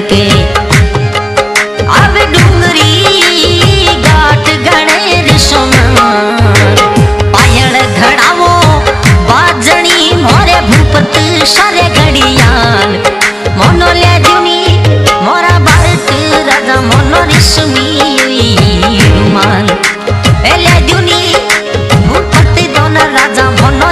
के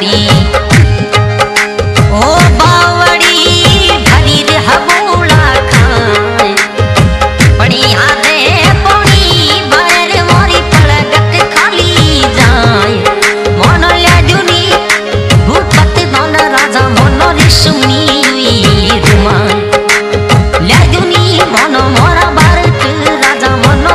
body.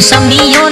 Sombrillón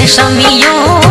besan millón.